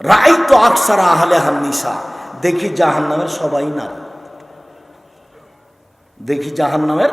রাই তো আকসারা আহলে হান্নিসা। দেখি জাহান নামের সবাই নারী। দেখি জাহান নামের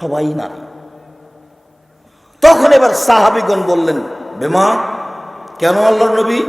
সবাই নারী। তখন এবার সাহাবিগণ বললেন, বেমা, কেন আল্লাহ নবী?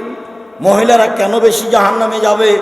মহিলারা কেন বেশি জাহান নামে যাবে?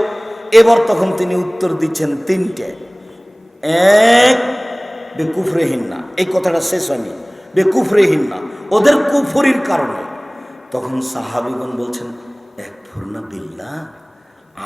এবার তখন তিনি উত্তর দিচ্ছেন তিনটে। এক বেকুফরেহীন এই কথাটা শেষ হয়নি। বেকুফরেহীন ওদের কুফরির কারণে। তখন সাহাবিগণ বলছেন এক ফুরনা বিল্লা,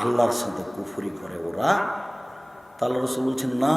আল্লাহর সাথে কুফুরি করে ওরা। তাহলে রসুল বলছেন, না,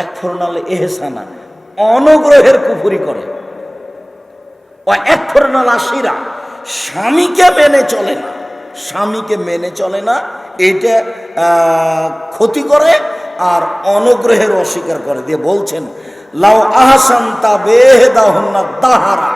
এক ফোরনালে এহসানা অনগ্রহের কুফরি করে। ও এক ফোরনাল আশিরা, স্বামীকে মেনে চলে না, স্বামীকে মেনে চলে না, এটা ক্ষতি করে আর অনগ্রহের অস্বীকার করে। দিয়ে বলছেন, লাউ আহসান তা বেহেদাহন্না তাহারা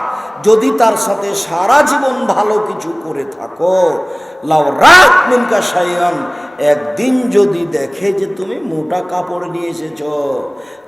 যদি তার সাথে সারা জীবন ভালো কিছু করে থাকো, লাউ রাত মিনকা সাইয়ান একদিন যদি দেখে যে তুমি মোটা কাপড় নিয়ে এসেছ,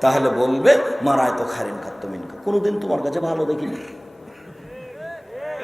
তাহলে বলবে, মারায় তো খারেন খাত্ত মিনকা। কোনোদিন তোমার কাছে ভালো দেখিনি।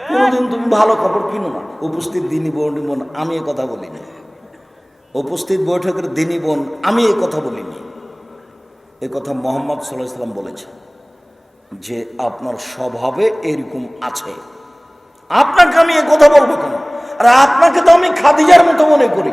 কোনোদিন তুমি ভালো কাপড় কিনো না। উপস্থিত দিনী বোন বোন, আমি এ কথা বলিনি। উপস্থিত বৈঠকের দিনী বোন, আমি এ কথা বলিনি। এ কথা মোহাম্মদ সাল্লাহ ইসলাম বলেছে যে আপনার স্বভাবে এরকম আছে। আপনাকে আমি এ কথা বলব কেন? আর আপনাকে তো আমি খাদিজার মতো মনে করি।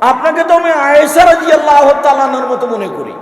আপনাকে তো আমি আয়েসা রাজি আল্লাহ তালানোর মতো মনে করি।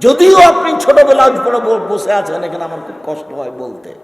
যদিও আপনি ছোটবেলা পরে বসে আছেন, এখানে আমার খুব কষ্ট হয় বলতে।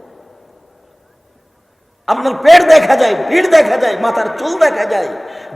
আপনার পেট দেখা যায়, ভিড় দেখা যায়, মাথার চুল দেখা যায়।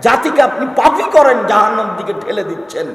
জাতিকে আপনি পাপি করেন জাহান্নার দিকে ঠেলে দিচ্ছেন।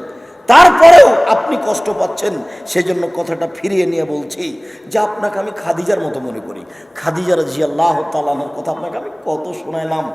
তারপরেও আপনি কষ্ট পাচ্ছেন, সেজন্য কথাটা ফিরিয়ে নিয়ে বলছি যে আপনাকে আমি খাদিজার মতো মনে করি। খাদিজা রাজি আল্লাহ তালানোর কথা আপনাকে আমি কত শোনাইলাম।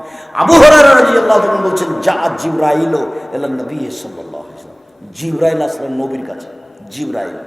আবু হরারা রাজি আল্লাহ তখন বলছেন, যা জিব্রাইল এলাম নবী সাল্লাহ জিব্রাইল আসলেন নবীর কাছে, জিব্রাইল।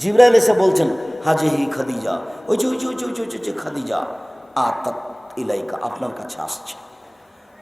জিব্রাইল এসে বলছেন, হাজে হি খাদিজা। ওই যে ওই যে ওই যে ওই যে খাদিজা আর তার ইলাইকা, আপনার কাছে আসছে।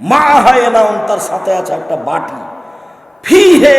মা হয় তার সাথে আছে একটা বাটি। ফি হে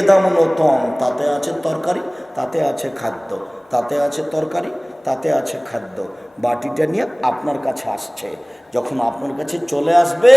এদামন তম তাতে আছে তরকারি, তাতে আছে খাদ্য, তাতে আছে তরকারি, তাতে আছে খাদ্য। বাটিটা নিয়ে আপনার কাছে আসছে। যখন আপনার কাছে চলে আসবে,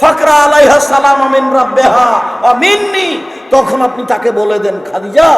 ফাকরা আলাইহা সালাম আমিন রাব্বেহা আমিননি তখন আপনি তাকে বলে দেন, খাদিজা,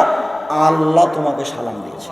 আল্লাহ তোমাকে সালাম দিয়েছে।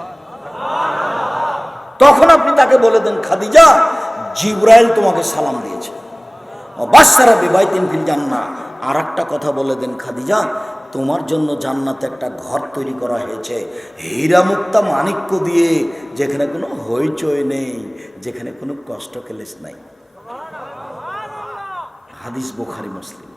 তখন আপনি তাকে বলে দেন, খাদিজা, জিব্রাইল তোমাকে সালাম দিয়েছে। বাচ্চারা বিবাহিতিন ফিল জান্না আর একটা কথা বলে দেন খাদিজা, তোমার জন্য জান্নাতে একটা ঘর তৈরি করা হয়েছে। হীরা মুক্তা মাণিক্য দিয়ে, যেখানে কোনো হইচই নেই, যেখানে কোনো কষ্ট কেলেস নাই। হাদিস বোখারি, মুসলিম।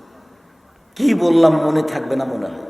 কি বললাম মনে থাকবে না মনে হয়?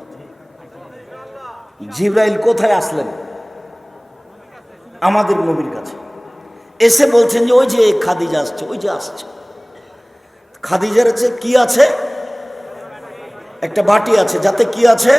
জিব্রাইল কোথায় আসলেন? আমাদের নবীর কাছে। এসে বলছেন যে, ওই যে খাদিজা আসছে, ওই যে আসছে। খাদিজার আছে কি আছে? একটা বাটি আছে, যাতে কি আছে?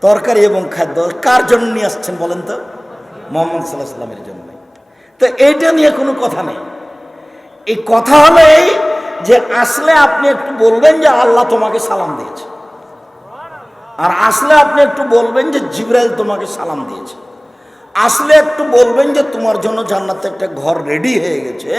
তরকারি এবং খাদ্য। কার জন্য নিয়ে আসছেন বলেন তো? মোহাম্মদ সাল্লাহ সাল্লামের জন্য। তো এইটা নিয়ে কোনো কথা নেই। এই কথা হলো এই যে আসলে আপনি একটু বলবেন যে আল্লাহ তোমাকে সালাম দিয়েছে। আর আসলে আপনি একটু বলবেন যে জিব্রাইল তোমাকে সালাম দিয়েছে। আসলে একটু বলবেন যে তোমার জন্য জান্নাতে একটা ঘর রেডি হয়ে গেছে।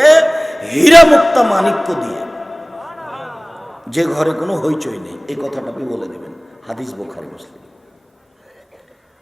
হীরা মুক্তা মানিক্য দিয়ে। যে ঘরে কোনো হইচই নেই, এই কথাটা আপনি বলে দেবেন। হাদিস বোখারি, মুসলিম।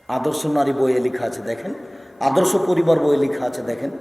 আদর্শ নারী বইয়ে লেখা আছে, দেখেন। আদর্শ পরিবার বইয়ে লেখা আছে, দেখেন।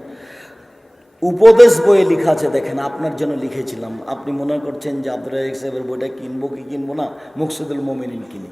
উপদেশ বইয়ে লেখা আছে, দেখেন। আপনার জন্য লিখেছিলাম। আপনি মনে করছেন যে আব্দুল রাজাক সাহেবের বইটা কিনবো কি কিনবো না? মুকসুদুল মোমিনিন কিনি।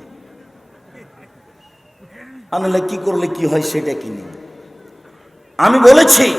আনলে কি করলে কি হয় সেটা কিনি। আমি বলেছি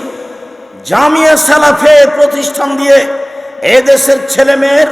জামিয়া সালাফে প্রতিষ্ঠান দিয়ে এ দেশের ছেলে মেয়ের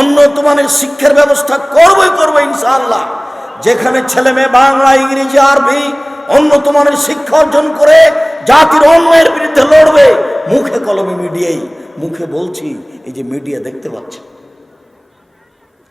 উন্নত মানের শিক্ষার ব্যবস্থা করবই করব ইনশাআল্লাহ। যেখানে ছেলে মেয়ে বাংলা, ইংরেজি, আরবি উন্নত মানের শিক্ষা অর্জন করে জাতির অন্যায়ের বিরুদ্ধে লড়বে, মুখে কলমে মিডিয়াই। মুখে বলছি, এই যে মিডিয়া দেখতে পাচ্ছে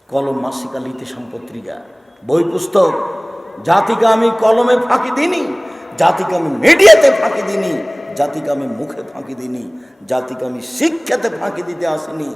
কলম মাসিকা লিতে সম্পত্রিকা বই পুস্তক, জাতিকে আমি কলমে ফাঁকি দিইনি, জাতিকে আমি মিডিয়াতে ফাঁকি দিইনি। জাতিকে আমি মুখে ফাঁকি দিইনি জাতিকে আমি শিক্ষাতে ফাঁকি দিতে আসিনি।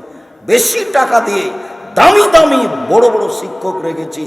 বেশি টাকা দিয়ে দামি দামি বড় বড় শিক্ষক রেখেছি।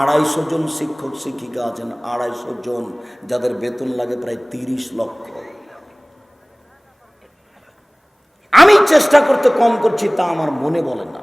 আড়াইশো জন শিক্ষক শিক্ষিকা আছেন, আড়াইশো জন, যাদের বেতন লাগে প্রায় তিরিশ লক্ষ। আমি চেষ্টা করতে কম করছি, তা আমার মনে বলে না।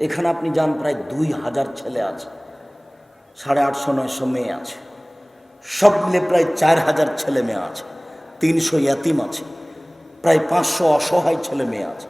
এখানে আপনি যান, প্রায় দুই হাজার ছেলে আছে। সাড়ে আটশো, নয়শো মেয়ে আছে। সব মিলে প্রায় চার হাজার ছেলে মেয়ে আছে। তিনশো ইয়াতিম আছে, প্রায় পাঁচশো অসহায় ছেলে মেয়ে আছে।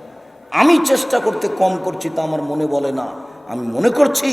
আমি চেষ্টা করতে কম করছি তা আমার মনে বলে না। আমি মনে করছি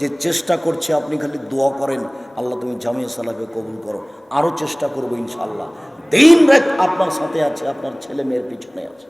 যে চেষ্টা করছি, আপনি খালি দোয়া করেন, আল্লাহ তুমি জামিয়া সালাফে কবুল করো। আরও চেষ্টা করব ইনশাল্লাহ দিন রাত আপনার সাথে আছে, আপনার ছেলে মেয়ের পিছনে আছে।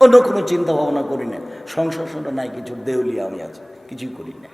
অন্য কোনো চিন্তা ভাবনা করি না। সংসার শুনে নাই, কিছু দেউলিয়া আমি আছি, কিছুই করি না।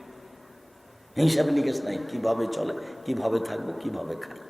হিসাবে নিকেশ নাই, কীভাবে চলে, কীভাবে থাকব, কীভাবে খাই।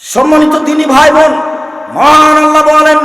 সম্মানিত তিনি ভাই বোন, মহান আল্লাহ বলেন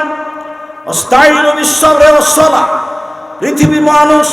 পৃথিবীর মানুষ,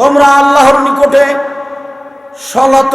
তোমরা আল্লাহর নিকটে সলত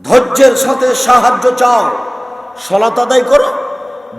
ধৈর্যের সাথে সাহায্য চাও, সলাত আদায় করো,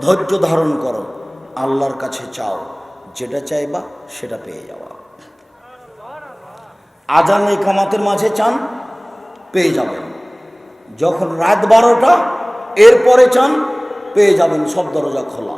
ধৈর্য ধারণ করো, আল্লাহর কাছে চাও, যেটা চাইবা সেটা পেয়ে যাওয়া। আজান এই কামাতের মাঝে চান, পেয়ে যাবেন। যখন রাত বারোটা, এরপরে চান, পেয়ে যাবেন সব দরজা খোলা।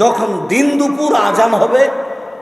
যখন দিন দুপুর আজান হবে,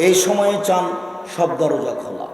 এই সময়ে চান, সব দরজা খোলা।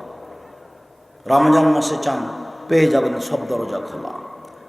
রমজান মাসে চান, পেয়ে যাবেন সব দরজা খোলা।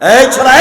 এই ছেলে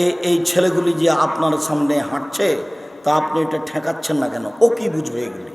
এই এই ছেলেগুলি যে আপনার সামনে হাঁটছে, তা আপনি এটা ঠেকাচ্ছেন না কেন? ও কি বুঝবে এগুলি?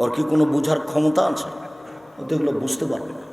ওর কি কোনো বুঝার ক্ষমতা আছে? ও তো এগুলো বুঝতে পারবে না।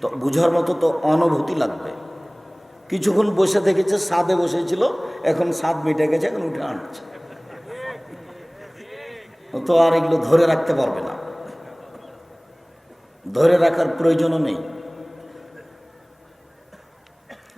তো বুঝার মতো তো অনুভূতি লাগবে। কিছুক্ষণ বসে থেকেছে সাদে বসেছিল, এখন সাদ মিটে গেছে, এখন উঠে আনছে। তো আর এগুলো ধরে রাখতে পারবে না। ধরে রাখার প্রয়োজনও নেই।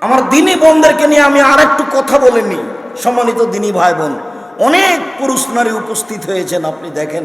আমার দিনী বোনদেরকে নিয়ে আমি আর একটু কথা বলে নিই। সম্মানিত দিনী ভাই বোন অনেক পুরুষ নারী উপস্থিত হয়েছেন, আপনি দেখেন।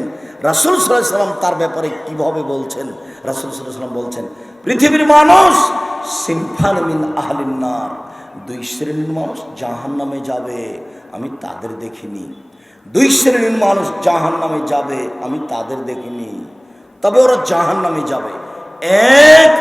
রাসুল সাল্লাম তার ব্যাপারে কীভাবে বলছেন? রাসুল সাল্লাম বলছেন পৃথিবীর মানুষ সিনফান মিন আহলিনার দুই শ্রেণির মানুষ জাহান নামে যাবে, আমি তাদের দেখিনি। দুই শ্রেণির মানুষ জাহান নামে যাবে, আমি তাদের দেখিনি। তবে ওরা জাহান নামে যাবে। এক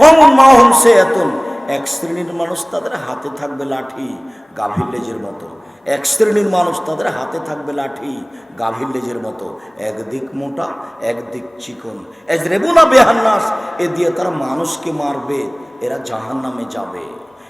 কমন মাহম সে এতন এক শ্রেণির মানুষ তাদের হাতে থাকবে লাঠি, গাভীর লেজের মতো। এক শ্রেণির মানুষ তাদের হাতে থাকবে লাঠি, গাভীর লেজের মতো। একদিক মোটা, একদিক চিকন। এজ রেবুনা বেহান্নাস, এ দিয়ে তারা মানুষকে মারবে, এরা জাহান নামে যাবে।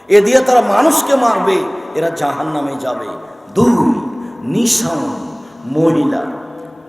এ দিয়ে তারা মানুষকে মারবে, এরা জাহান নামে যাবে। দুই, নিশান, মহিলা।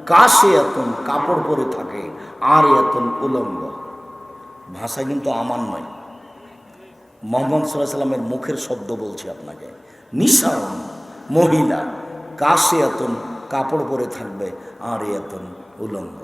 কাশে এতন কাপড় পরে থাকে, আর এতন উলঙ্গ। ভাষা কিন্তু আমার নয়। মোহাম্মদ সাল্লাহ সাল্লামের মুখের শব্দ বলছি আপনাকে। নিশান, মহিলা কাশে এতন কাপড় পরে থাকবে আর এতন উলঙ্গ।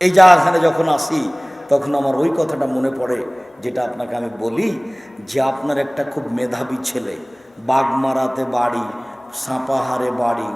এই জায়গাখানে যখন আসি, তখন আমার ওই কথাটা মনে পড়ে, যেটা আপনাকে আমি বলি যে আপনার একটা খুব মেধাবী ছেলে, বাগমারাতে বাড়ি, সাপাহারে বাড়ি,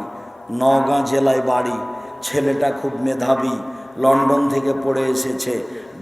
নওগাঁ জেলায় বাড়ি, ছেলেটা খুব মেধাবী লন্ডন থেকে পড়ে এসেছে,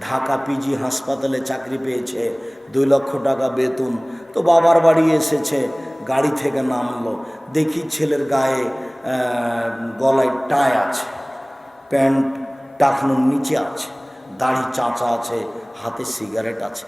ঢাকা পিজি হাসপাতালে চাকরি পেয়েছে, দুই লক্ষ টাকা বেতন। তো বাবার বাড়ি এসেছে, গাড়ি থেকে নামলো। দেখি ছেলের গায়ে গলায় টাই আছে, প্যান্ট টাকনোর নিচে আছে, দাড়ি চাঁচা আছে, হাতে সিগারেট আছে।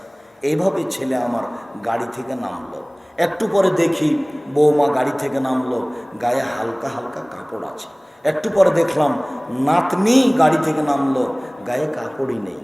এইভাবে ছেলে আমার গাড়ি থেকে নামলো। একটু পরে দেখি বৌমা গাড়ি থেকে নামলো, গায়ে হালকা হালকা কাপড় আছে। একটু পরে দেখলাম নাতনি গাড়ি থেকে নামলো। গায়ে কাপড়ই নেই।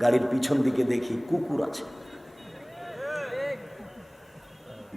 গাড়ির পিছন দিকে দেখি কুকুর আছে।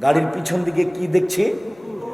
গাড়ির পিছন দিকে কি দেখছি?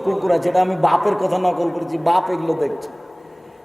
কুকুর আছে। এটা আমি বাপের কথা নকল করেছি। বাপ এগুলো দেখছে।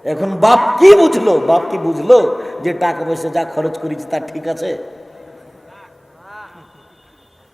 এখন বাপ কি বুঝলো? বাপ কি বুঝলো যে টাকা পয়সা যা খরচ করেছি তা ঠিক আছে?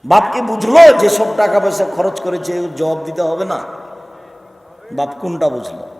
বাপ কি বুঝলো যে সব টাকা পয়সা খরচ করেছে জবাব দিতে হবে না? বাপ কোনটা বুঝলো?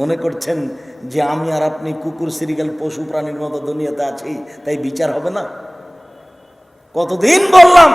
মনে করছেন যে আমি আর আপনি কুকুর, সিরিগাল, পশু, প্রাণীর মতো দুনিয়াতে আছি, তাই বিচার হবে না? কতদিন বললাম,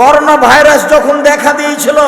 করোনা ভাইরাস যখন দেখা দিয়েছিল,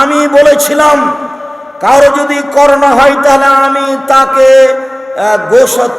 আমি বলেছিলাম, কারও যদি করোনা হয় তাহলে আমি তাকে গোসত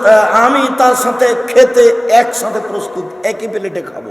আমি তার সাথে খেতে একসাথে প্রস্তুত, একই প্লেটে খাব।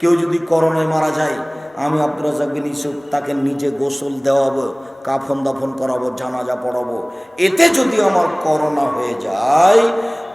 কেউ যদি করোনায় মারা যায়, আমি আব্দুল বিন ইসুফ তাকে নিজে গোসল দেওয়াবো, কাফন দাফন করাবো, জানাজা পড়াবো। এতে যদি আমার করোনা হয়ে যায়,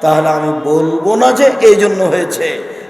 তাহলে আমি বলব না যে এই জন্য হয়েছে।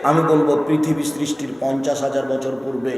আমি বলব পৃথিবী সৃষ্টির পঞ্চাশ হাজার বছর পূর্বে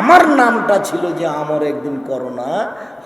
আমার নামটা ছিল যে আমার একদিন করোনা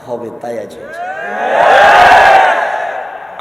হবে, তাই আছে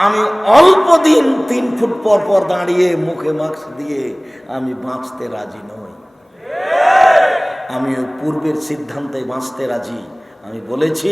আমি অল্প দিন, তিন ফুট পর পর দাঁড়িয়ে মুখে মাস্ক দিয়ে আমি বাঁচতে রাজি নই। আমি ওই পূর্বের সিদ্ধান্তে বাঁচতে রাজি। আমি বলেছি,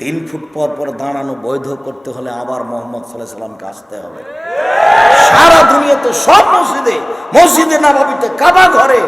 তিন ফুট পর পর দাঁড়ানো বৈধ করতে হলে আবার মোহাম্মদ সাল্লাহ সাল্লামকে আসতে হবে। সারা দুনিয়াতে সব মসজিদে মসজিদে নাবাবিতে কাবা ঘরে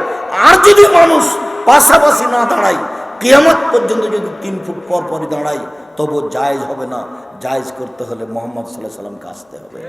আর যদি মানুষ পাশাপাশি না দাঁড়ায়, কিয়ামত পর্যন্ত যদি তিন ফুট পর পরই দাঁড়াই তবু জায়েজ হবে না। জায়েজ করতে হলে মোহাম্মদ সাল্লাহ সাল্লামকে আসতে হবে।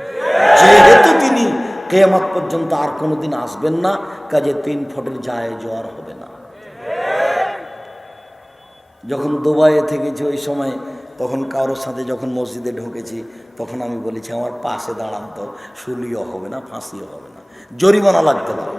যেহেতু তিনি কেয়ামত পর্যন্ত আর কোনোদিন আসবেন না, কাজে তিন ফুটের জায়েজ আর হবে না। যখন দুবাইয়ে থেকেছি ওই সময়, তখন কারোর সাথে যখন মসজিদে ঢুকেছি, তখন আমি বলেছি, আমার পাশে দাঁড়ান তো, শুলিও হবে না, ফাঁসিও হবে না, জরিমানা লাগতে পারে।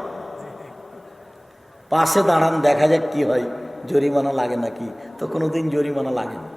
পাশে দাঁড়ান, দেখা যাক কি হয়, জরিমানা লাগে নাকি? তো কোনোদিন জরিমানা লাগে না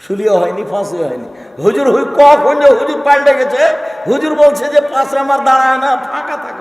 শুলিও হয়নি, ফাঁসিও হয়নি। হুজুর হুই কখন হুজুর পাল্টে গেছে? হুজুর বলছে যে, পাশে আমার দাঁড়ায় না, ফাঁকা থাকো।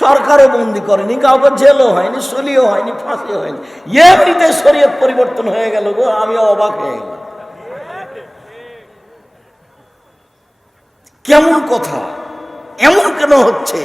সরকারও বন্দি করেনি, কাউকে জেলও হয়নি সলিও হয়নি, ফাঁসিও হয়নি। এমনিতে শরীয়ত পরিবর্তন হয়ে গেল গো আমি অবাক হয়ে গেলাম। কেমন কথা? এমন কেন হচ্ছে?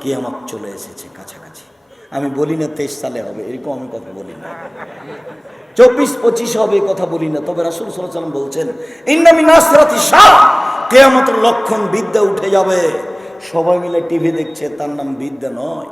কি আমার চলে এসেছে কাছাকাছি। আমি বলি না তেইশ সালে হবে, এরকম আমি কথা বলি না। চব্বিশ, পঁচিশ হবে কথা বলি না, তবে রাসুল সাল্লাম বলছেন ইন্নামি নাসরাতি শাহ কেয়ামতের লক্ষণ বিদ্যা উঠে যাবে। সবাই মিলে টিভি দেখছে, তার নাম বিদ্যা নয়।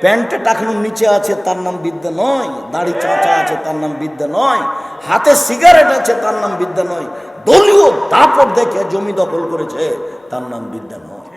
প্যান্টে টাকানোর নিচে আছে, তার নাম বিদ্যা নয়। দাড়ি চাঁচা আছে, তার নাম বিদ্যা নয়। হাতে সিগারেট আছে, তার নাম বিদ্যা নয়। দলীয় দাপট দেখে জমি দখল করেছে, তার নাম বিদ্যা নয়।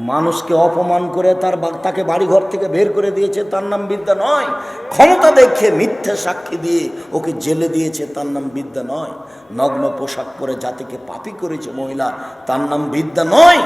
মানুষকে অপমান করে তার তাকে বাড়িঘর থেকে বের করে দিয়েছে, তার নাম বিদ্যা নয়। ক্ষমতা দেখে মিথ্যে সাক্ষী দিয়ে ওকে জেলে দিয়েছে, তার নাম বিদ্যা নয়। নগ্ন পোশাক পরে জাতিকে পাপি করেছে মহিলা, তার নাম বিদ্যা নয়।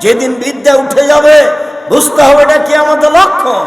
যেদিন বিদ্যা উঠে যাবে, বুঝতে হবে এটা কি আমাদের লক্ষণ?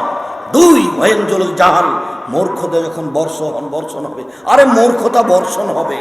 দুই ভয়ঞ্জল জাহাল মূর্খতা যখন বর্ষণ বর্ষণ হবে। আরে মূর্খতা বর্ষণ হবে।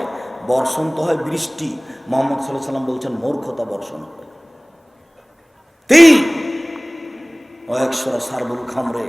বর্ষণ তো হয় বৃষ্টি। মোহাম্মদ সাল্লাহ সাল্লাম বলছেন মূর্খতা বর্ষণ হবে। তিন একশোরা সারবুল খামরে।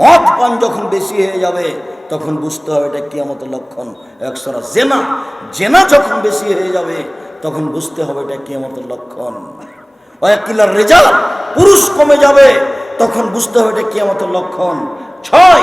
মদ পান যখন বেশি হয়ে যাবে, তখন বুঝতে হবে এটা কিয়ামতের লক্ষণ একশোরা জেনা। জেনা যখন বেশি হয়ে যাবে, তখন বুঝতে হবে এটা কিয়ামতের লক্ষণ। এক কিলার রেজাল্ট পুরুষ কমে যাবে, তখন বুঝতে হবে এটা কিয়ামতের লক্ষণ। ছয়,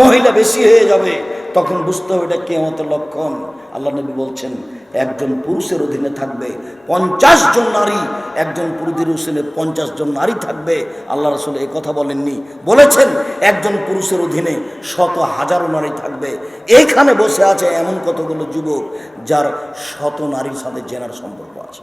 মহিলা বেশি হয়ে যাবে, তখন বুঝতে হবে এটা কেমতের লক্ষণ। আল্লাহ নবী বলছেন একজন পুরুষের অধীনে থাকবে পঞ্চাশ জন নারী, একজন পুরুষের অধীনে পঞ্চাশ জন নারী থাকবে। আল্লাহ রসুল এ কথা বলেননি। বলেছেন, একজন পুরুষের অধীনে শত হাজারো নারী থাকবে। এইখানে বসে আছে এমন কতগুলো যুবক যার শত নারীর সাথে জেনার সম্পর্ক আছে।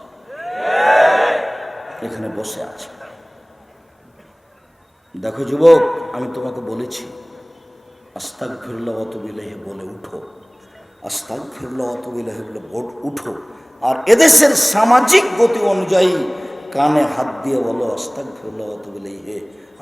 এখানে বসে আছে। দেখো যুবক, আমি তোমাকে বলেছি আস্তাক ফিরল্লা অতবিলাহে বলে উঠো। আস্তাক ফিরল্লা অতবিলাহে বলে ভোট উঠো। আর এদেশের সামাজিক গতি অনুযায়ী কানে হাত দিয়ে বলো আস্তাক ফিরল্লা অতবিলাহে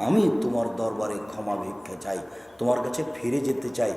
আমি তোমার দরবারে ক্ষমা ভিক্ষা চাই, তোমার কাছে ফিরে যেতে চাই।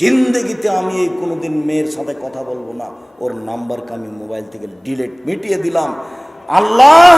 জিন্দগিতে আমি এই কোনোদিন মেয়ের সাথে কথা বলব না। ওর নাম্বারকে আমি মোবাইল থেকে ডিলেট মিটিয়ে দিলাম। আল্লাহ,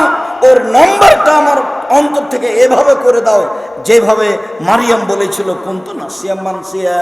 ওর নম্বরটা আমার অন্তর থেকে এভাবে করে দাও। যেভাবে মারিয়াম বলেছিল কোন তো না সিয়ামান সিয়া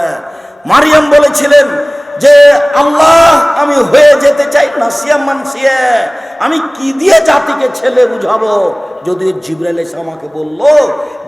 মারিয়াম বলেছিলেন যে আল্লাহ, আমি হয়ে যেতে চাই না সিয়ামান সিয়া। আমি কি দিয়ে জাতিকে ছেলে বুঝাবো? যদি জিব্রাইল এসে আমাকে বলল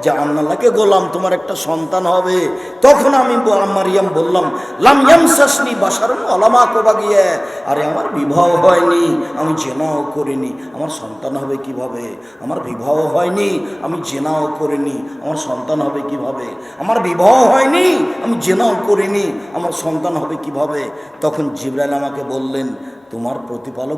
যে, আল্লাহকে গোলাম, তোমার একটা সন্তান হবে। তখন আমি মারিয়াম বললাম, লাম ইয়ামসাসনি বাসারুন আলামা কোবা গিয়ে? আরে, আমার বিবাহ হয়নি, আমি জেনাও করিনি। আমার সন্তান হবে কীভাবে? আমার বিবাহ হয়নি, আমি জেনাও করিনি। আমার সন্তান হবে কীভাবে? আমার বিবাহ হয়নি, আমি জেনাও করিনি। আমার সন্তান হবে কীভাবে? তখন জিব্রাইল আমাকে বললেন, তোমার প্রতিপালক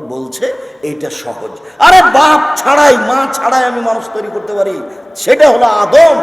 বলছে, এইটা সহজ। আরে বাপ ছাড়াই, মা ছাড়াই আমি মানুষ তৈরি করতে পারি। সেটা হলো আদম।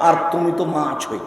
আর তুমি তো মা আছোই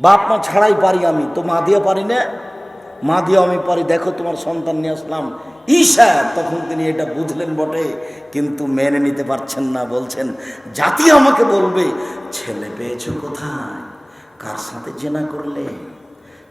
বাপ মা ছাড়াই পারি আমি, তো মা দিয়ে পারি না। মা দিয়ে আমি পারি। দেখো, তোমার সন্তান নিয়ে আসলাম। ঈশা, তখন তিনি এটা বুঝলেন বটে, কিন্তু মেনে নিতে পারছেন না। বলছেন, জাতি আমাকে বলবে, ছেলে পেয়েছ কোথায়? কার সাথে জেনা করলে?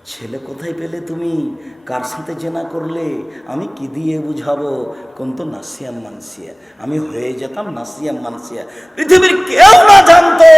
ছেলে কোথায় পেলে তুমি? কার সাথে জেনা করলে? আমি কি দিয়ে বুঝাবো? কোন তো নাসিয়াম মানসিয়া। আমি হয়ে যেতাম নাসিয়াম মানসিয়া। পৃথিবীর কেউ না জানতো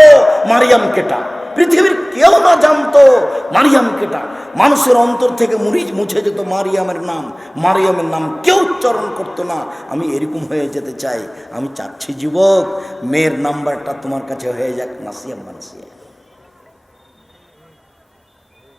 মারিয়াম কেটা। পৃথিবীর কেউ না জানতো মারিয়াম কেটা। মানুষের অন্তর থেকে মুড়ি মুছে যেত মারিয়ামের নাম। মারিয়ামের নাম কেউ উচ্চারণ করতো না। আমি এরকম হয়ে যেতে চাই। আমি চাচ্ছি যুবক, মেয়ের নাম্বারটা তোমার কাছে হয়ে যাক নাসিয়াম মানসিয়া।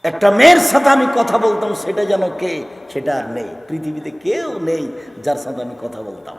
একটা মেয়ের সাথে আমি কথা বলতাম, সেটা যেন কে? সেটা আর নেই। পৃথিবীতে কেউ নেই যার সাথে আমি কথা বলতাম।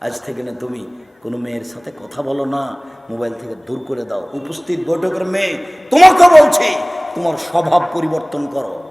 আজ থেকে না তুমি কোনো মেয়ের সাথে কথা বলো না, মোবাইল থেকে দূর করে দাও। উপস্থিত বৈঠকের মেয়ে, তোমাকে বলছি, তোমার স্বভাব পরিবর্তন করো।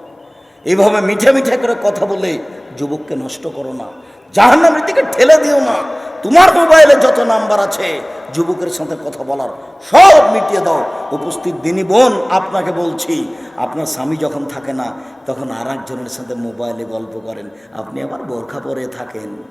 এইভাবে মিঠে মিঠে করে কথা বলে যুবককে নষ্ট করো না। জাহান্নামের দিকে ঠেলে দিও না। তোমার মোবাইলে যত নাম্বার আছে, যুবকের সাথে কথা বলার সব মিটিয়ে দাও। উপস্থিত দিনী বোন, আপনাকে বলছি, আপনার স্বামী যখন থাকে না, তখন আর একজনের সাথে মোবাইলে গল্প করেন। আপনি আবার বোরখা পরে থাকেন।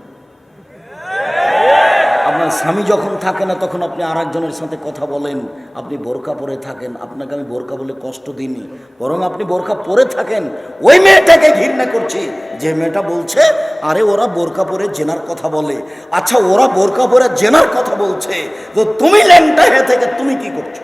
আপনার স্বামী যখন থাকে না, তখন আপনি আর একজনের সাথে কথা বলেন। আপনি বোরকা পরে থাকেন। আপনাকে আমি বোরকা বলে কষ্ট দিইনি। বরং আপনি বোরকা পরে থাকেন। ওই মেয়েটাকে ঘৃণা করছি। যে মেয়েটা বলছে আরে ওরা বোরকা পরে জেনার কথা বলে। আচ্ছা ওরা বোরকা পরে জেনার কথা বলছে। তো তুমি ল্যাংটা হয়ে থেকে তুমি কি করছ?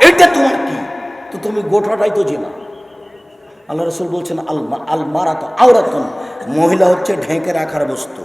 এটা তোমার কি? তো তুমি গোটাটাই তো জেনা। আল্লাহ রসুল বলছেন আল আল মারাত আওরাতন। মহিলা হচ্ছে ঢেঁকে রাখার বস্তু।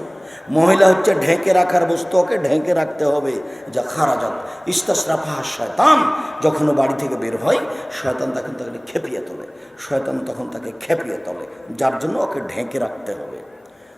মহিলা হচ্ছে ঢেকে রাখার বস্তু ওকে ঢেকে রাখতে হবে। যা খারা যাক ইস্তাসরাফা শয়তান। যখন ও বাড়ি থেকে বের হয় শয়তান তখন তাকে খেপিয়ে তোলে। শয়তান তখন তাকে খেপিয়ে তোলে। যার জন্য ওকে ঢেকে রাখতে হবে।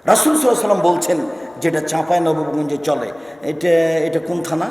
রাসুল সাল্লাম বলছেন যেটা চাঁপায় নবগঞ্জে চলে এটা এটা কোন থানা?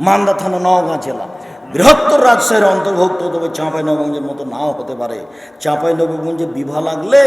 মান্দা থানা নওগাঁ জেলা। বৃহত্তর রাজশাহীর অন্তর্ভুক্ত, তবে চাঁপাই নবগঞ্জের মতো নাও হতে পারে। চাঁপাই নবগঞ্জে বিভা লাগলে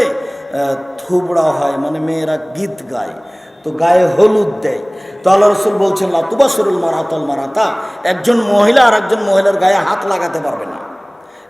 থুবড়া হয় মানে মেয়েরা গীত গায়, তো গায়ে হলুদ দেয়। তো আল্লাহ রসুল বলছেন লাতুবাসরুল মারাতল মারাতা একজন মহিলা আর একজন মহিলার গায়ে হাত লাগাতে পারবে না।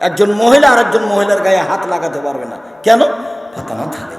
একজন মহিলা আর একজন মহিলার গায়ে হাত লাগাতে পারবে না। কেন? ফাতানা থাকে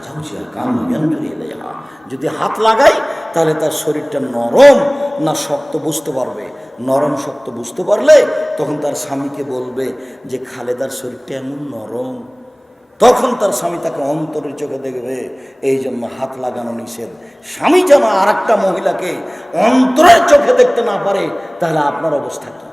যদি হাত লাগাই, তাহলে তার শরীরটা নরম না শক্ত, বুঝতে পারবে। নরম শক্ত বুঝতে পারলে তখন তার স্বামীকে বলবে যে খালেদার শরীরটা এমন নরম। তখন তার স্বামী তাকে অন্তরের চোখে দেখবে, এই জন্য হাত লাগানো নিষেধ। স্বামী যেন আর একটা মহিলাকে অন্তরের চোখে দেখতে না পারে, তাহলে আপনার অবস্থা কি?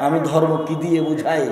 আমি ধর্ম কি দিয়ে বুঝাই?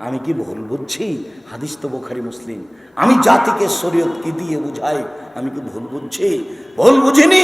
আমি কি ভুল বুঝছি? হাদিস তো বোখারি মুসলিম। আমি জাতিকে শরীয়ত কি দিয়ে বুঝাই? আমি কি ভুল বুঝছি? ভুল বুঝিনি?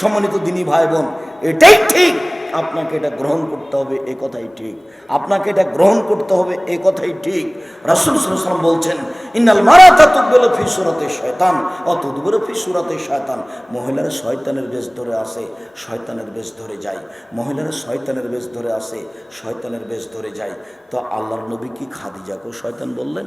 সম্মানিত দিনী ভাই বোন এটাই ঠিক। আপনাকে এটা গ্রহণ করতে হবে, এ কথাই ঠিক। আপনাকে এটা গ্রহণ করতে হবে, এ কথাই ঠিক। রাসুল সাল্লাম বলছেন, ইন্নাল মারাতা তুকবেল ফি সুরাতে শয়তান অতুদবেল ফি সুরাতে শয়তান। মহিলারা শয়তানের বেশ ধরে আসে, শয়তানের বেশ ধরে যায়। মহিলারা শয়তানের বেশ ধরে আসে, শয়তানের বেশ ধরে যায়। তো আল্লাহর নবী কি খাদিজাকে শয়তান বললেন?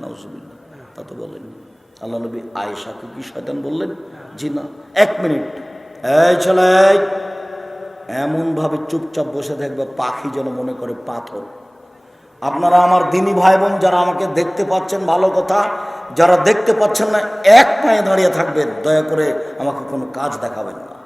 নাউজুবিল্লাহ, তা তো বলেননি। আল্লাহ নবী আয়েশাকে কি শয়তান বললেন? জি না। এক মিনিট। এই চলে। এমনভাবে চুপচাপ বসে থাকবে, পাখি যেন মনে করে পাথর। আপনারা আমার দিনী ভাই বোন যারা আমাকে দেখতে পাচ্ছেন, ভালো কথা, যারা দেখতে পাচ্ছেন না, এক পায়ে দাঁড়িয়ে থাকবেন। দয়া করে আমাকে কোনো কাজ দেখাবেন না।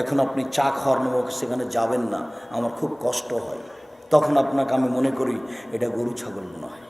এখন আপনি চা খাওয়ার নামক সেখানে যাবেন না, আমার খুব কষ্ট হয়। তখন আপনাকে আমি মনে করি, এটা গরু ছাগল মনে হয়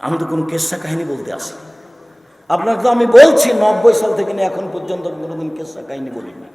আমি তো কোনো কেসা কাহিনী বলতে আসি আপনাকে তো আমি বলছি, নব্বই সাল থেকে এখন পর্যন্ত কোনোদিন কেসা কাহিনী বলিনি।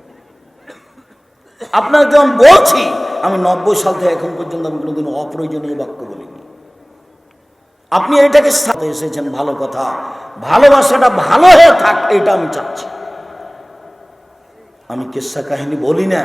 আপনাকে যখন বলছি, আমি নব্বই সাল থেকে এখন পর্যন্ত আমি কোনোদিন অপ্রয়োজনীয় বাক্য বলিনি। আপনি এটাকে সাথে এসেছেন, ভালো কথা। ভালোবাসাটা ভালো হয়ে থাক, এটা আমি চাচ্ছি। আমি কেসা কাহিনী বলি না,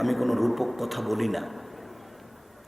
আমি কোনো রূপক কথা বলি না।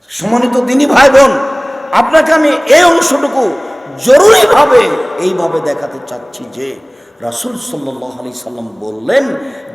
সম্মানিত দিনী ভাই বোন, আপনাকে আমি এই অংশটুকু জরুরিভাবে এইভাবে দেখাতে চাচ্ছি যে রাসুল সাল্লাহ আলি সাল্লাম বললেন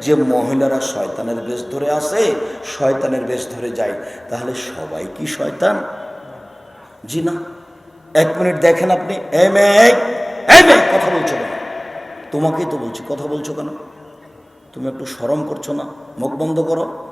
যে মহিলারা শয়তানের বেশ ধরে আসে, শয়তানের বেশ ধরে যায়। তাহলে সবাই কি শয়তান? জি না। এক মিনিট দেখেন আপনি। এম এম কথা বলছো কেন? তোমাকেই তো বলছি, কথা বলছো কেন? তুমি একটু শরম করছ না? মুখ বন্ধ করো।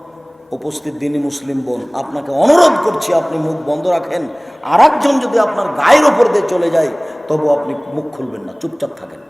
উপস্থিত দিনী মুসলিম বোন, আপনাকে অনুরোধ করছি, আপনি মুখ বন্ধ রাখেন। আর একজন যদি আপনার গায়ের ওপর দিয়ে চলে যায়, তবু আপনি মুখ খুলবেন না, চুপচাপ থাকেন।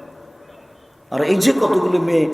আর এই যে কতগুলি মেয়ে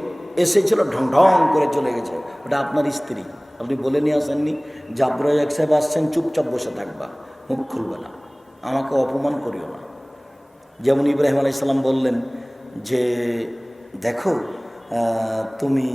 এসেছিল, ঢং ঢং করে চলে গেছে, ওটা আপনার স্ত্রী। আপনি বলে নিয়ে আসেননি জাবরাই এক সাহেব আসছেন, চুপচাপ বসে থাকবা, মুখ খুলবে না। আমাকে অপমান করিও না। যেমন ইব্রাহিম আলাইসাল্লাম বললেন যে, দেখো তুমি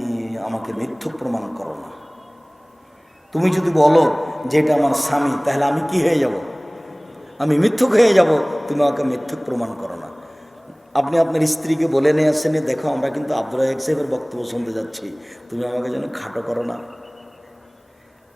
আমাকে মিথ্যুক প্রমাণ করো না। তুমি যদি বলো যে এটা আমার স্বামী, তাহলে আমি কি হয়ে যাব? আমি মিথ্যুক হয়ে যাব? তুমি আমাকে মিথ্যুক প্রমাণ করো না। আপনি আপনার স্ত্রীকে বলে নিয়ে আসছেন দেখো, আমরা কিন্তু আব্দুল রাজাক সাহেবের বক্তব্য শুনতে যাচ্ছি। তুমি আমাকে যেন খাটো করো না।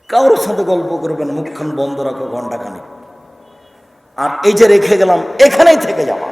কারোর সাথে গল্প করবেন, মুখখান বন্ধ রাখো ঘন্টাখানিক আর এই যে রেখে গেলাম, এখানেই থেকে যাওয়া।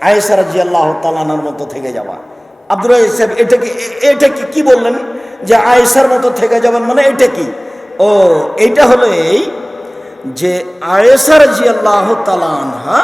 আয়েসা রাজি আল্লাহ তালানার মতো থেকে যাওয়া। আব্দুল রাজাক সাহেব, এটা কি এটা কি বললেন? যে আয়েসার মতো থেকে যাবেন মানে এটা কি? ও, এইটা হলো এই যে আয়েসা রাজি আল্লাহ তালানহা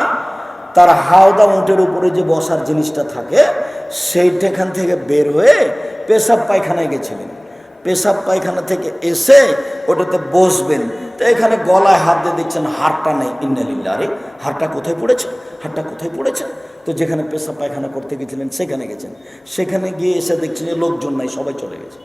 তার হাওদা উঁটের উপরে যে বসার জিনিসটা থাকে, সেইটাখান থেকে বের হয়ে পেশাব পায়খানায় গেছিলেন। পেশাব পায়খানা থেকে এসে ওটাতে বসবেন। তো এখানে গলায় হাত দিয়ে দেখছেন হাড়টা নেই ইন্নালিল্লা আরে হাড়টা কোথায় পড়েছে? হাড়টা কোথায় পড়েছে? তো যেখানে পেশাব পায়খানা করতে গেছিলেন, সেখানে গেছেন। সেখানে গিয়ে এসে দেখছেন যে লোকজন নাই, সবাই চলে গেছে।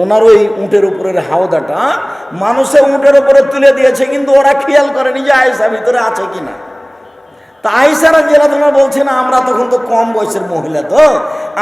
ওনার ওই উঁটের উপরের হাওদাটা মানুষে উঁটের উপরে তুলে দিয়েছে, কিন্তু ওরা খেয়াল করেনি যে আয়সা ভিতরে আছে কিনা। তা আইসারা জেলা তোমার বলছে, না, আমরা তখন তো কম বয়সের মহিলা তো।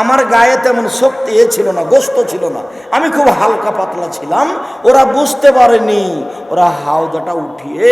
আমার গায়ে তেমন শক্তি এ ছিল না, গোস্ত ছিল না। আমি খুব হালকা পাতলা ছিলাম, ওরা বুঝতে পারেনি। ওরা হাওদাটা উঠিয়ে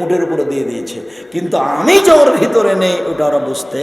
উঁটের উপরে দিয়ে দিয়েছে। কিন্তু আমি যে ওর ভিতরে নেই, ওটা ওরা বুঝতে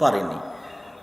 পারেনি।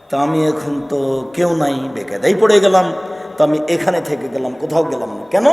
তা আমি এখন তো কেউ নাই বেকায়দাই পড়ে গেলাম। তো আমি এখানে থেকে গেলাম, কোথাও গেলাম না। কেন?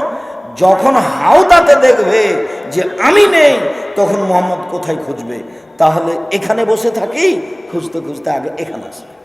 যখন হাওদাতে দেখবে যে আমি নেই, তখন মোহাম্মদ কোথায় খুঁজবে? তাহলে এখানে বসে থাকি, খুঁজতে খুঁজতে আগে এখানে আসবে।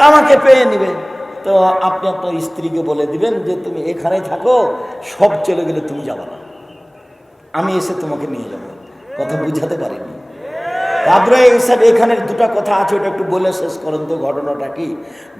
আমাকে পেয়ে নিবে। তো আপনি আপনার স্ত্রীকে বলে দিবেন যে, তুমি এখানে থাকো, সব চলে গেলে তুমি যাবে না। আমি এসে তোমাকে নিয়ে যাব। কথা বুঝাতে পারিনি। তারপরে হিসাবে এখানের দুটো কথা আছে, ওটা একটু বলে শেষ করেন তো, ঘটনাটা কি?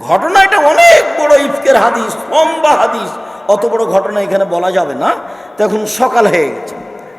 ঘটনা এটা অনেক বড় ইফকের হাদিস, লম্বা হাদিস। অত বড় ঘটনা এখানে বলা যাবে না। তখন সকাল হয়ে গেছে।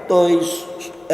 তো ওই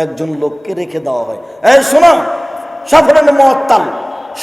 একজন লোককে রেখে দেওয়া হয়। এই শোনো সাফরান মহত্তাল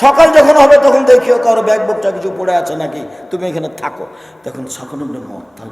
সকাল যখন হবে, তখন দেখিও কারও ব্যাগ বুকটা কিছু পড়ে আছে নাকি? তুমি এখানে থাকো। তখন সাফরান মহত্তাল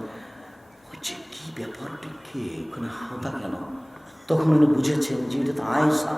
যে কি ব্যাপারটি, কে? ওখানে হাওদা কেন? তখন উনি বুঝেছেন যে এটা তো আয়েশা।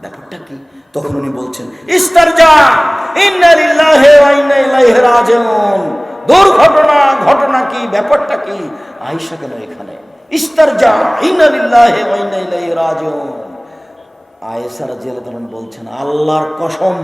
ব্যাপারটা কি? তখন উনি বলছেন, ইস্তারজা দুর্ঘটনা, ঘটনা কি, ব্যাপারটা কি? আয়েশা কেন এখানে? ইস্তারজা, ইন্না লিল্লাহি ওয়া ইন্না ইলাইহি রাজিউন। আয়েশা রাজিয়াল্লাহু বলছেন, আল্লাহর কসম,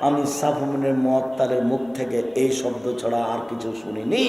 আমি সাফমিনের মুয়াত্তালের মুখ থেকে এই শব্দ ছাড়া আর কিছু শুনিনি।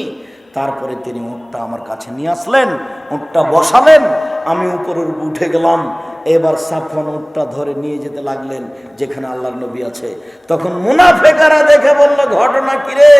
তারপরে তিনি উঁটটা আমার কাছে নিয়ে আসলেন, উঁটটা বসালেন, আমি উপরের উপর উঠে গেলাম। এবার সাফন উঁটটা ধরে নিয়ে যেতে লাগলেন, যেখানে আল্লাহর নবী আছে। তখন মুনাফেকারা দেখে বলল, ঘটনা কি রে?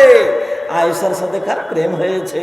আয়েশার সাথে কার প্রেম হয়েছে?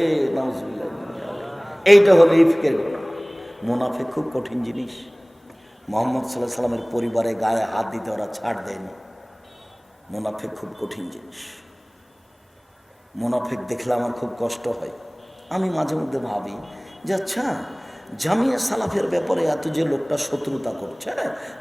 এইটা হলো ইফকের ঘটনা। মুনাফে খুব কঠিন জিনিস। মোহাম্মদ সাল্লাহ সাল্লামের পরিবারে গায়ে হাত দিতে ওরা ছাড় দেয়নি। মোনাফেক খুব কঠিন জিনিস। মোনাফেক দেখলে আমার খুব কষ্ট হয়। আমি মাঝে মধ্যে ভাবি যে আচ্ছা জামিয়া সালাফের ব্যাপারে এত যে লোকটা শত্রুতা করছে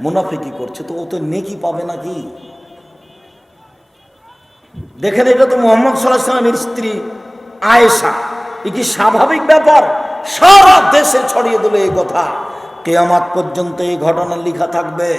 মোনাফেকি করছে, তো ও তো নেকি পাবে নাকি? দেখেন, এটা তো মোহাম্মদ সাল্লাহ স্ত্রী আয়েশা। এ কি স্বাভাবিক ব্যাপার? সারা দেশে ছড়িয়ে দিল এই কথা। কেয়ামাত পর্যন্ত এই ঘটনা লেখা থাকবে।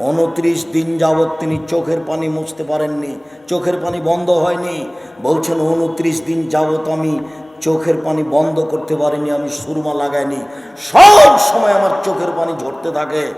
উনত্রিশ দিন যাবৎ তিনি চোখের পানি মুছতে পারেননি, চোখের পানি বন্ধ হয়নি। বলছেন উনত্রিশ দিন যাবৎ আমি চোখের পানি বন্ধ করতে পারিনি, আমি সুরমা লাগাইনি। সব সময় আমার চোখের পানি ঝরতে থাকে।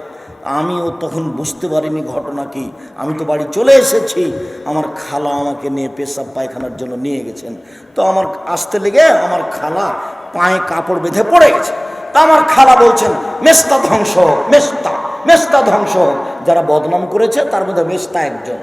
আমিও তখন বুঝতে পারিনি ঘটনা কি। আমি তো বাড়ি চলে এসেছি। আমার খালা আমাকে নিয়ে পেশাব পায়খানার জন্য নিয়ে গেছেন। তো আমার আসতে লেগে আমার খালা পায়ে কাপড় বেঁধে পড়ে গেছে। তা আমার খালা বলছেন, মেস্তা ধ্বংস, মেস্তা। মেস্তা ধ্বংস। হোক। যারা বদনাম করেছে তার মধ্যে মেস্তা একজন।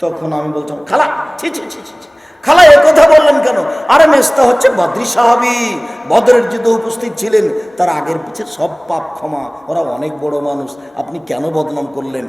তখন আমি বলছিলাম খালা ছি ছি ছি ছি। খালা কথা বললেন কেন? আরে মেস্তা হচ্ছে বদ্রি সাহাবি। বদরের যুদ্ধে উপস্থিত ছিলেন। তার আগের পিছে সব পাপ ক্ষমা। ওরা অনেক বড় মানুষ। আপনি কেন বদনাম করলেন?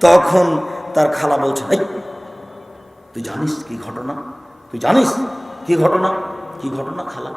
তখন তার খালা বলছে "এই, তুই জানিস কি ঘটনা? তুই জানিস কি ঘটনা? কি ঘটনা খালা?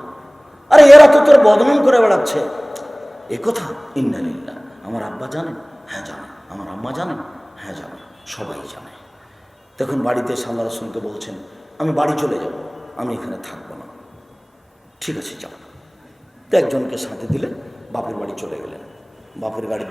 আরে এরা তো তোর বদনাম করে বেড়াচ্ছে। এ কথা ইন্নালিল্লাহ আমার আব্বা জানেন? হ্যাঁ জানে আমার আম্মা জানেন? হ্যাঁ জানে সবাই জানে। তখন বাড়িতে সাল্লাহ রসুলকে বলছেন, আমি বাড়ি চলে যাব, আমি এখানে থাকব না। ঠিক আছে, যাও। তো একজনকে সাথে দিলে বাপের বাড়ি চলে গেলেন। বাপের বাড়ি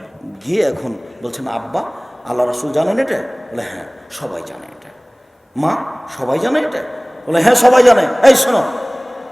গিয়ে এখন বলছেন, আব্বা, আল্লাহ রাসুল জানেন এটা? বলে হ্যাঁ সবাই জানে এটা। মা, সবাই জানে এটা? বলে হ্যাঁ সবাই জানে। এই শোনো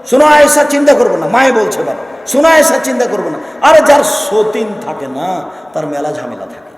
শোনো আয়েসা চিন্তা করব না। মায়ে বলছে, বাবা। শোনো আয়েসা চিন্তা করব না। আরে যার সতীন থাকে না, তার মেলা ঝামেলা থাকে।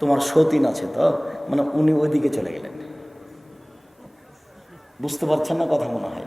তোমার সতীন আছে তো? মানে উনি ওইদিকে চলে গেলেন। বুঝতে পারছেন না কথা মনে হয়?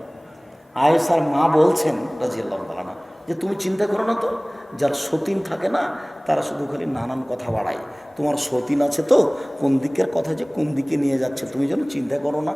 আয়েসার মা বলছেন, রাজিয়াল্লাহ বাহানা যে তুমি চিন্তা করো না তো, যার সতীন থাকে না, তারা শুধু খালি নানান কথা বাড়ায়। তোমার সতীন আছে তো, কোন দিকের কথা যে কোন দিকে নিয়ে যাচ্ছে, তুমি যেন চিন্তা করো না।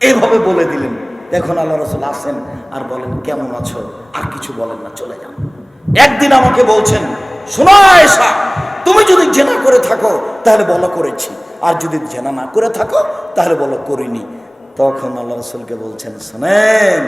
এইভাবে বলে দিলেন। এখন আল্লাহ রসুল আসেন আর বলেন, কেমন আছো? আর কিছু বলেন না, চলে যান। একদিন আমাকে বলছেন, শোনো আয়েশা, তুমি যদি জেনা করে থাকো, তাহলে বলো করেছি। আর যদি জেনা না করে থাকো, তাহলে বলো করিনি। তখন আল্লাহ রসুলকে বলছেন, শোনেন,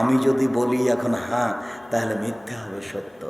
আমি যদি বলি এখন হ্যাঁ তাহলে মিথ্যা হবে সত্য।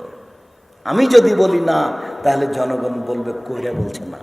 আমি যদি বলি না, তাহলে জনগণ বলবে, কইরা বলছে না।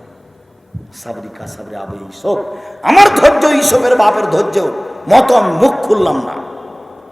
সাবরি কা সাবরি আবে ঈশব। আমার ধৈর্য ঈশবের বাপের ধৈর্য। মতো আমি মুখ খুললাম না।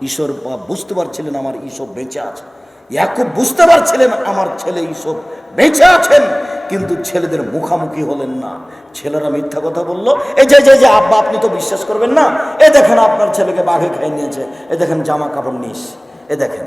ঈশ্বর বাপ বুঝতে পারছিলেন আমার ঈশব বেঁচে আছে। ইয়াকুব বুঝতে পারছিলেন আমার ছেলে ঈশব বেঁচে আছেন। কিন্তু ছেলেদের মুখামুখি হলেন না। ছেলেরা মিথ্যা কথা বলল এই যে যে যে আব্বা আপনি তো বিশ্বাস করবেন না? এ দেখেন আপনার ছেলেকে বাঘে খেয়ে নিয়েছে। এ দেখেন জামা কাপড় নিস। এ দেখেন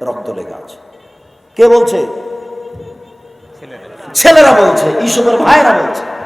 রক্ত লেগে আছে। কে বলছে? ছেলেরা। বলছে ঈশবের ভাইরা বলছে।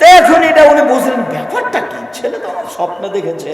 তো এখন এটা উনি বুঝলেন, ব্যাপারটা কি? ছেলে তো আমার স্বপ্নে দেখেছে,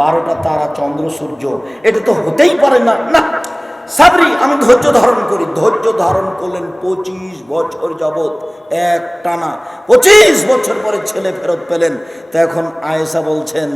বারোটা তারা, চন্দ্র, সূর্য। এটা তো হতেই পারে না। না, সাবরি, আমি ধৈর্য ধারণ করি। ধৈর্য ধারণ করলেন পঁচিশ বছর যাবৎ এক টানা। পঁচিশ বছর পরে ছেলে ফেরত পেলেন। তো এখন আয়েশা বলছেন,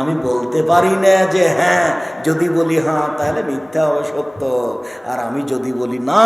আমি বলতে পারি না যে হ্যাঁ যদি বলি হ্যাঁ তাহলে মিথ্যা হবে সত্য। আর আমি যদি বলি না,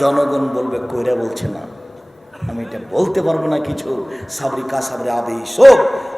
জনগণ বলবে, কইরা বলছে না। আমি এটা বলতে পারব না কিছু। সাবরি কা সাবরে আবে ইসব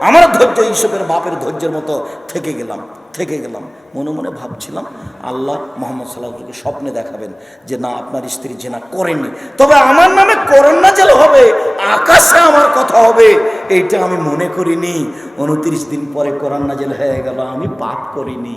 আমার ধৈর্য ইসবের বাপের ধৈর্যের মতো থেকে গেলাম থেকে গেলাম। মনে মনে ভাবছিলাম, আল্লাহ মোহাম্মদ সাল্লাহকে স্বপ্নে দেখাবেন যে না, আপনার স্ত্রী জেনা করেননি। তবে আমার নামে করেন না যেন হবে, আকাশে আমার কথা হবে এইটা আমি মনে করিনি। উনত্রিশ দিন পরে করান না নাজেল হয়ে গেল, আমি পাপ করিনি।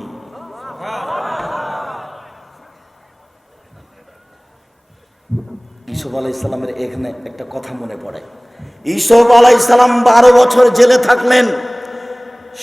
ইসুফ আলাই ইসলামের এখানে একটা কথা মনে পড়ে। ইসুফ আলাই ইসলাম বারো বছর জেলে থাকলেন,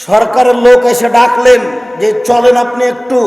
সরকারের লোক এসে ডাকলেন যে, চলেন আপনি একটু,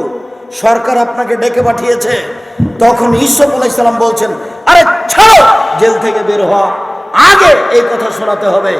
সরকার আপনাকে ডেকে পাঠিয়েছে। তখন ইসুফ আলাই ইসলাম বলছেন, আরে ছাড়ো, জেল থেকে বের হওয়া, আগে এই কথা শোনাতে হবে।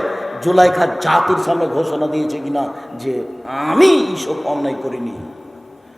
জুলাইখা জাতির সামনে ঘোষণা দিয়েছে কিনা যে, আমি ইসব অন্যায় করিনি।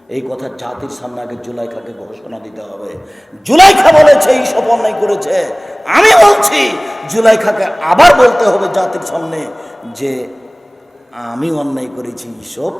এই কথা জাতির সামনে আগে জুলাইখাকে ঘোষণা দিতে হবে। জুলাইখা বলেছে, এই সব অন্যায় করেছে। আমি বলছি, জুলাইখাকে আবার বলতে হবে জাতির সামনে যে, আমি অন্যায় করেছি এইসব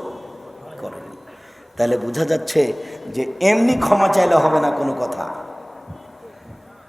করেনি। তাহলে বোঝা যাচ্ছে যে, এমনি ক্ষমা চাইলে হবে না কোনো কথা।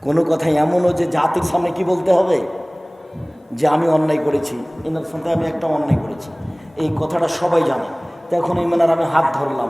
কোনো কথা এমনও যে জাতির সামনে কি বলতে হবে? যে, আমি অন্যায় করেছি। এনার সাথে আমি একটা অন্যায় করেছি। এই কথাটা সবাই জানে। তো এখন ইমানার আমি হাত ধরলাম।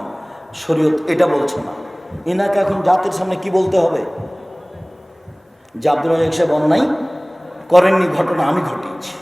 শরীয়ত এটা বলছে না। এনাকে এখন জাতির সামনে কি বলতে হবে? যে আব্দুল রাজাক সাহেব অন্যায় করেননি ঘটনা আমি ঘটিয়েছি।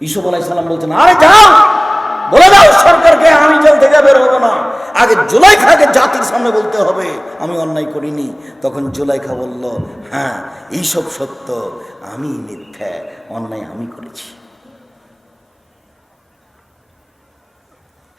ইসুফ আলাইসাল্লাম বলছেন, আরে যাও, বলে দাও সরকারকে, আমি জেল থেকে বের হব না। আগে জুলাইখাকে জাতির সামনে বলতে হবে, আমি অন্যায় করিনি। তখন জুলাইখা বলল হ্যাঁ এইসব সত্য, আমি মিথ্যা, অন্যায় আমি করেছি।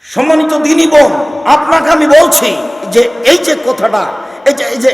সম্মানিত দিনই বোন, আপনাকে আমি বলছি যে এই যে কথাটা, এই যে এই যে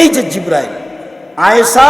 এই যে জিব্রাইল, আয়েশা,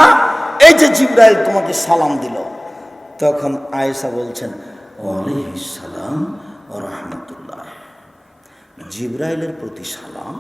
এই যে জিব্রাইল তোমাকে সালাম দিল। তখন আয়েশা বলছেন সালাম ও রহমতুল্লাহ। জিব্রাইলের প্রতি সালাম,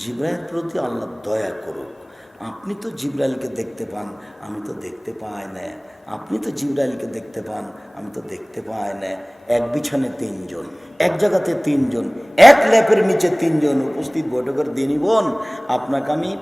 জিব্রাইলের প্রতি আল্লাহ দয়া করুক। আপনি তো জিব্রাইলকে দেখতে পান, আমি তো দেখতে পাই না। আপনি তো জিব্রাইলকে দেখতে পান, আমি তো দেখতে পাই না। এক বিছানে তিনজন, এক জায়গাতে তিনজন, এক ল্যাপের নিচে তিনজন উপস্থিত বৈঠকের দিনই বোন। আপনাকে আমি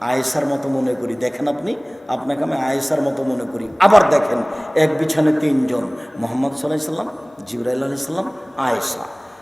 আয়েসার মতো মনে করি। দেখেন আপনি, আপনাকে আমি আয়েসার মতো মনে করি। আবার দেখেন, এক বিছানে তিনজন, মোহাম্মদ সাল্লাহ সাল্লাম, জিব্রাইল আলাইসাল্লাম আয়েশা।